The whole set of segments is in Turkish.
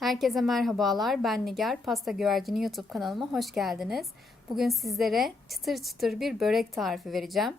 Herkese merhabalar. Ben Nigar. Pasta Güvercini YouTube kanalıma hoş geldiniz. Bugün sizlere çıtır çıtır bir börek tarifi vereceğim.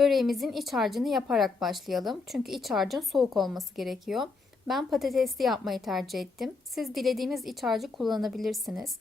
Böreğimizin iç harcını yaparak başlayalım. Çünkü iç harcın soğuk olması gerekiyor. Ben patatesli yapmayı tercih ettim. Siz dilediğiniz iç harcı kullanabilirsiniz.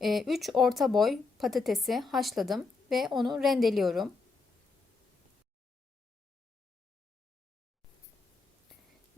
3 ee, orta boy patatesi haşladım ve onu rendeliyorum.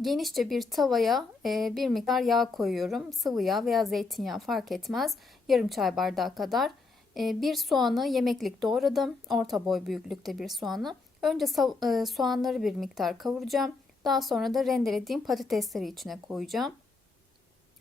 Genişçe bir tavaya e, bir miktar yağ koyuyorum. Sıvı yağ veya zeytinyağı fark etmez. Yarım çay bardağı kadar. E, bir soğanı yemeklik doğradım. Orta boy büyüklükte bir soğanı. Önce e, soğanları bir miktar kavuracağım. Daha sonra da rendelediğim patatesleri içine koyacağım.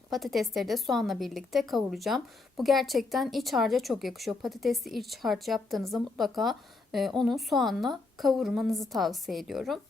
Patatesleri de soğanla birlikte kavuracağım. Bu gerçekten iç harca çok yakışıyor. Patatesli iç harç yaptığınızda mutlaka e, onu soğanla kavurmanızı tavsiye ediyorum.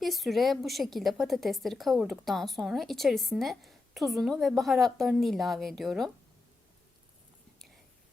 Bir süre bu şekilde patatesleri kavurduktan sonra içerisine tuzunu ve baharatlarını ilave ediyorum.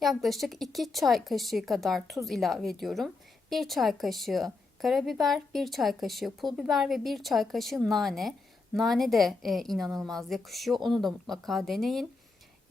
Yaklaşık 2 çay kaşığı kadar tuz ilave ediyorum. 1 çay kaşığı karabiber, 1 çay kaşığı pul biber ve 1 çay kaşığı nane. Nane de e, inanılmaz yakışıyor. Onu da mutlaka deneyin.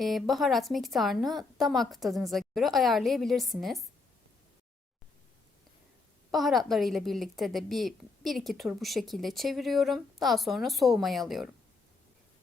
E, baharat miktarını damak tadınıza göre ayarlayabilirsiniz. Baharatları ile birlikte de bir, bir iki tur bu şekilde çeviriyorum. Daha sonra soğumaya alıyorum.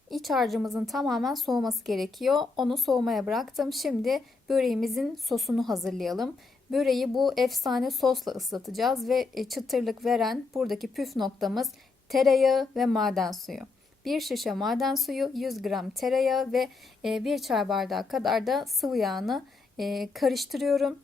İç harcımızın tamamen soğuması gerekiyor. Onu soğumaya bıraktım. Şimdi böreğimizin sosunu hazırlayalım. Böreği bu efsane sosla ıslatacağız ve e, çıtırlık veren buradaki püf noktamız tereyağı ve maden suyu. Bir şişe maden suyu, 100 gram tereyağı ve e, bir çay bardağı kadar da sıvı yağını e, karıştırıyorum.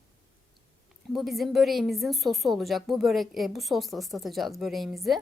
Bu bizim böreğimizin sosu olacak. Bu börek bu sosla ıslatacağız böreğimizi.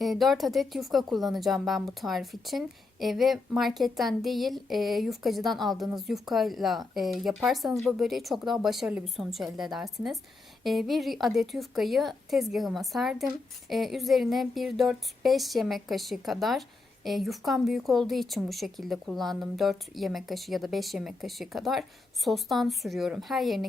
4 e, adet yufka kullanacağım ben bu tarif için e, ve marketten değil e, yufkacıdan aldığınız yufkayla e, yaparsanız bu böreği çok daha başarılı bir sonuç elde edersiniz. E, bir adet yufkayı tezgahıma serdim. E, üzerine bir 4-5 yemek kaşığı kadar e, yufkan büyük olduğu için bu şekilde kullandım. 4 yemek kaşığı ya da 5 yemek kaşığı kadar sostan sürüyorum. Her yerine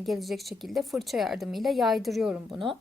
gelecek şekilde fırça yardımıyla yaydırıyorum bunu.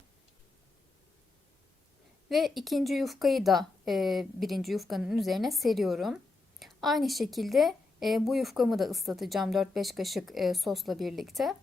Ve ikinci yufkayı da e, birinci yufkanın üzerine seriyorum. Aynı şekilde e, bu yufkamı da ıslatacağım 4-5 kaşık e, sosla birlikte.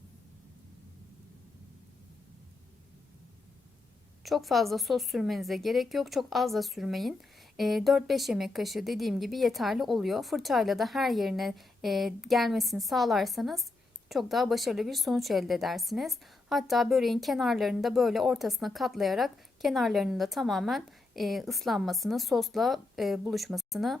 Çok fazla sos sürmenize gerek yok. Çok az da sürmeyin. 4-5 e, yemek kaşığı dediğim gibi yeterli oluyor. Fırçayla da her yerine e, gelmesini sağlarsanız çok daha başarılı bir sonuç elde edersiniz. Hatta böreğin kenarlarını da böyle ortasına katlayarak kenarlarının da tamamen e, ıslanmasını, sosla e, buluşmasını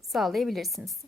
sağlayabilirsiniz.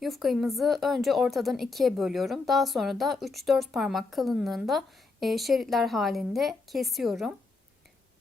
Yufkayımızı önce ortadan ikiye bölüyorum. Daha sonra da 3-4 parmak kalınlığında e, şeritler halinde kesiyorum.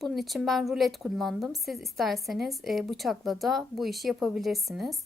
Bunun için ben rulet kullandım. Siz isterseniz e, bıçakla da bu işi yapabilirsiniz.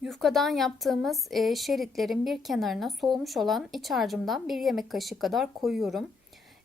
Yufkadan yaptığımız e, şeritlerin bir kenarına soğumuş olan iç harcımdan bir yemek kaşığı kadar koyuyorum.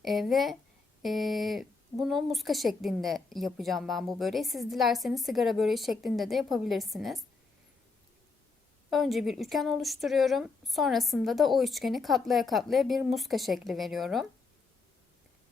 E, ve bunu muska şeklinde yapacağım ben bu böreği. Siz dilerseniz sigara böreği şeklinde de yapabilirsiniz. Önce bir üçgen oluşturuyorum. Sonrasında da o üçgeni katlaya katlaya bir muska şekli veriyorum.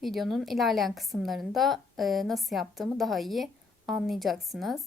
Videonun ilerleyen kısımlarında e, nasıl yaptığımı daha iyi anlayacaksınız.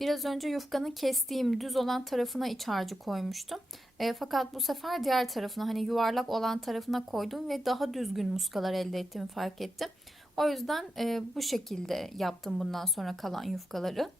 Biraz önce yufkanın kestiğim düz olan tarafına iç harcı koymuştum. E, fakat bu sefer diğer tarafına hani yuvarlak olan tarafına koydum ve daha düzgün muskalar elde ettiğimi fark ettim. O yüzden e, bu şekilde yaptım bundan sonra kalan yufkaları.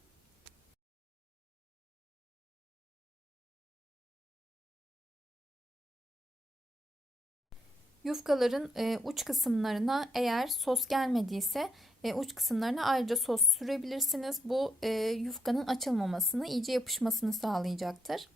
Yufkaların e, uç kısımlarına eğer sos gelmediyse e, uç kısımlarına ayrıca sos sürebilirsiniz. Bu e, yufkanın açılmamasını, iyice yapışmasını sağlayacaktır.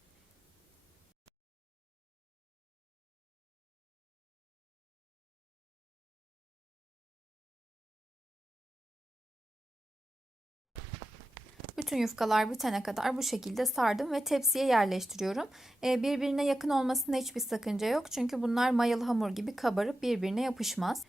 Bütün yufkalar bitene kadar bu şekilde sardım ve tepsiye yerleştiriyorum. Ee, birbirine yakın olmasında hiçbir sakınca yok. Çünkü bunlar mayalı hamur gibi kabarıp birbirine yapışmaz.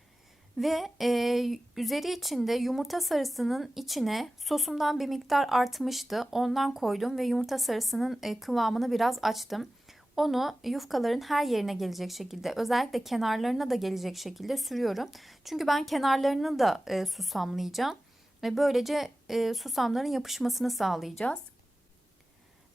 Ve e, üzeri içinde yumurta sarısının içine sosumdan bir miktar artmıştı. Ondan koydum ve yumurta sarısının e, kıvamını biraz açtım. Onu yufkaların her yerine gelecek şekilde özellikle kenarlarına da gelecek şekilde sürüyorum. Çünkü ben kenarlarını da e, susamlayacağım. Ve böylece e, susamların yapışmasını sağlayacağız.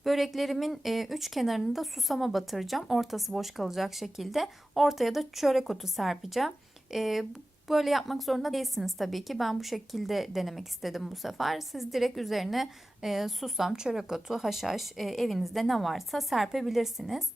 Böreklerimin e, üç kenarını da susama batıracağım. Ortası boş kalacak şekilde. Ortaya da çörek otu serpeceğim. E, böyle yapmak zorunda değilsiniz tabii ki. Ben bu şekilde denemek istedim bu sefer. Siz direkt üzerine e, susam, çörek otu, haşhaş e, evinizde ne varsa serpebilirsiniz.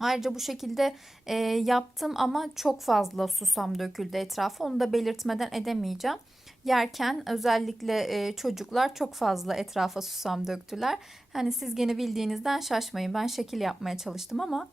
Ayrıca bu şekilde e, yaptım ama çok fazla susam döküldü etrafa. Onu da belirtmeden edemeyeceğim yerken özellikle çocuklar çok fazla etrafa susam döktüler. Hani siz gene bildiğinizden şaşmayın. Ben şekil yapmaya çalıştım ama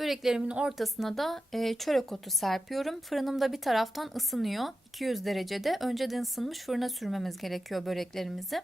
Böreklerimin ortasına da e, çörek otu serpiyorum. Fırınımda bir taraftan ısınıyor. 200 derecede. Önceden ısınmış fırına sürmemiz gerekiyor böreklerimizi.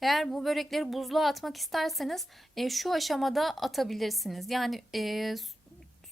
Eğer bu börekleri buzluğa atmak isterseniz şu aşamada atabilirsiniz. Yani e,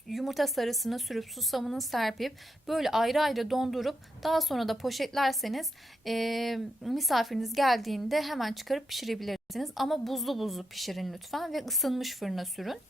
yumurta sarısını sürüp susamını serpip böyle ayrı ayrı dondurup daha sonra da poşetlerseniz e, misafiriniz geldiğinde hemen çıkarıp pişirebilirsiniz. Ama buzlu buzlu pişirin lütfen ve ısınmış fırına sürün.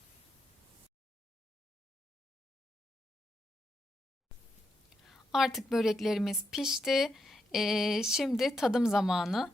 Artık böreklerimiz pişti. E, şimdi tadım zamanı.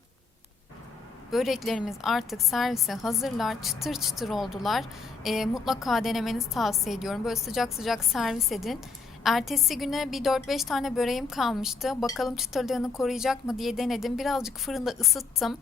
Böreklerimiz artık servise hazırlar. Çıtır çıtır oldular. E, mutlaka denemenizi tavsiye ediyorum. Böyle sıcak sıcak servis edin. Ertesi güne bir 4-5 tane böreğim kalmıştı. Bakalım çıtırlığını koruyacak mı diye denedim. Birazcık fırında ısıttım.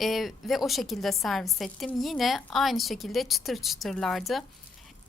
E, ve o şekilde servis ettim. Yine aynı şekilde çıtır çıtırlardı.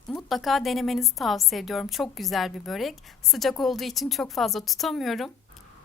Mutlaka denemenizi tavsiye ediyorum. Çok güzel bir börek. Sıcak olduğu için çok fazla tutamıyorum.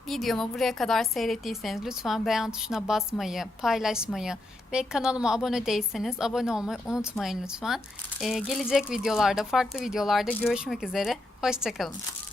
Videomu buraya kadar seyrettiyseniz lütfen beğen tuşuna basmayı, paylaşmayı ve kanalıma abone değilseniz abone olmayı unutmayın lütfen. Ee, gelecek videolarda, farklı videolarda görüşmek üzere. Hoşçakalın.